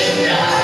imaginar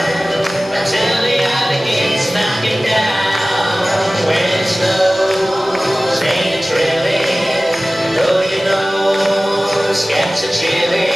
snows ain't thrilling, though your nose gets are chilly.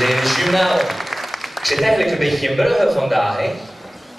Ik zit eigenlijk een beetje in Brugge vandaag, hè?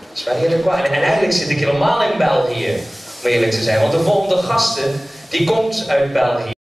Dat is wel heerlijk waar. En eigenlijk zit ik helemaal in België, om eerlijk te zijn. Want de volgende gasten, die komt uit België.